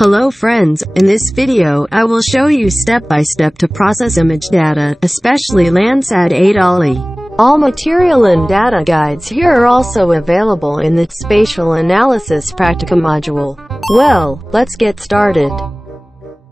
Hello friends, in this video, I will show you step by step to process image data, especially Landsat 8 OLI. All material and data guides here are also available in the Spatial Analysis Practicum module. Well, let's get started.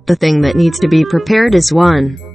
The thing that needs to be prepared is 1.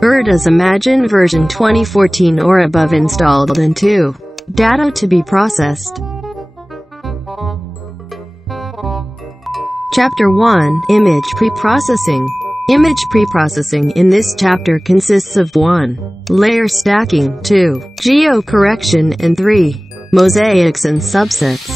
ERDAS IMAGINE version 2014 or above installed and 2. Data to be processed. Chapter 1 Image Preprocessing Image preprocessing in this chapter consists of 1. Layer stacking, 2. Geo-correction, and 3. Mosaics and subsets.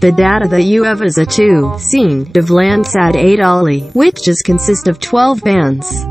The data that you have is a 2 scene of Landsat 8 OLI, which just consists of 12 bands.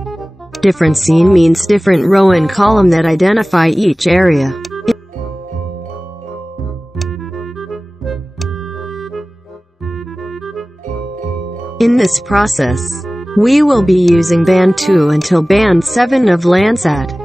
Different scene means different row and column that identify each area. In this process, we will be using band 2 until band 7 of Landsat.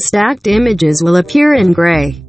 Unstacked images will appear in gray.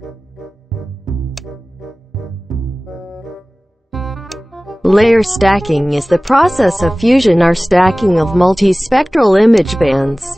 Layer stacking is the process of fusion or stacking of multispectral image bands.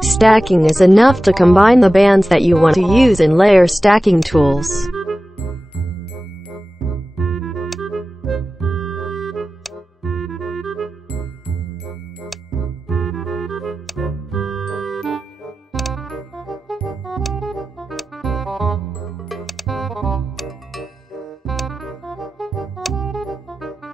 Stacking is enough to combine the bands that you want to use in layer stacking tools.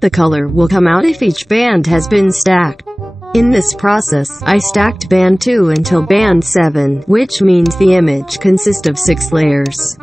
The color will come out if each band has been stacked. In this process, I stacked band 2 until band 7, which means the image consists of 6 layers.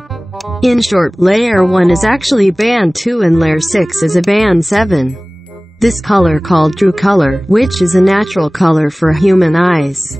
In short, layer 1 is actually band 2 and layer 6 is a band 7. This color called true color, which is a natural color for human eyes.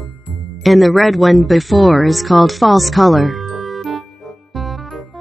And the red one before is called false color.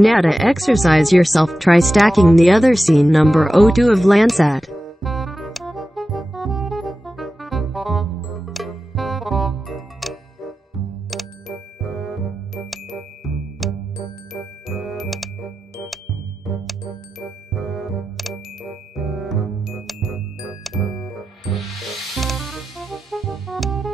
Now to exercise yourself, try stacking the other scene number 02 of Landsat.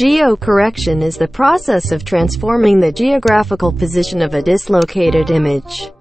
Geocorrection is the process of transforming the geographical position of a dislocated image.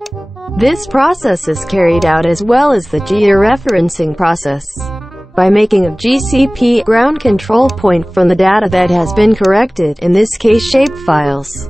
This process is carried out as well as the georeferencing process by making a GCP ground control point from the data that has been corrected, in this case shapefiles.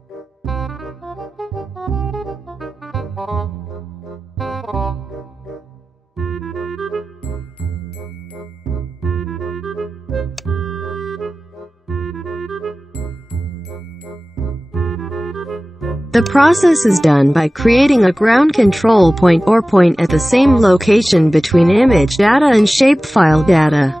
The process is done by creating a ground control point or point at the same location between image data and shapefile data.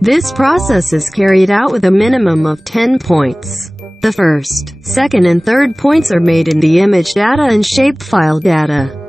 This process is carried out with a minimum of 10 points. The first, second and third points are made in the image data and shapefile data.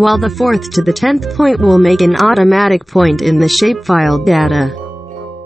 While the fourth to the tenth point will make an automatic point in the shapefile data.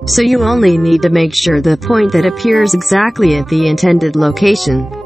So you only need to make sure the point that appears exactly at the intended location.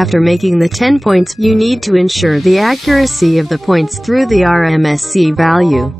After making the 10 points, you need to ensure the accuracy of the points through the RMSE value.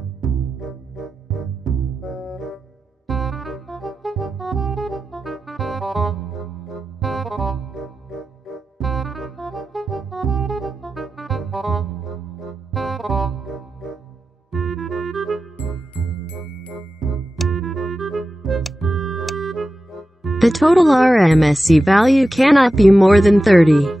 Total RMSE value cannot be more than 30.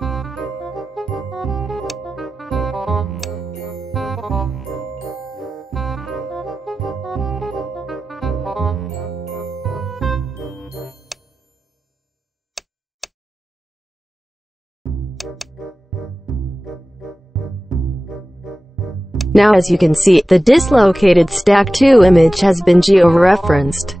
Now as you can see, the dislocated stack 2 image has been georeferenced.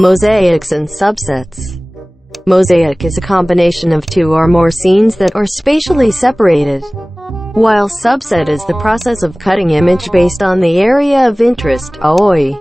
Mosaics and subsets. Mosaic is a combination of two or more scenes that are spatially separated, while subset is the process of cutting image based on the area of interest, AOI.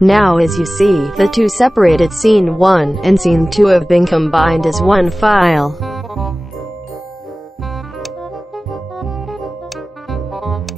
Now as you see, the two separated scene 1 and scene 2 have been combined as one file.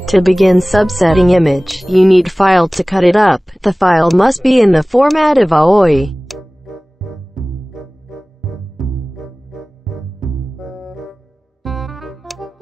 To begin subsetting image, you need file to cut it up. The file must be in the format of AOI.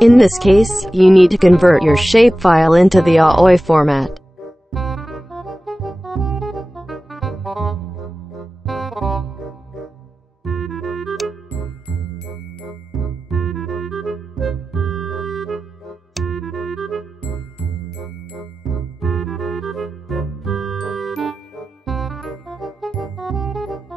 In this case, you need to convert your shapefile into the AOI format.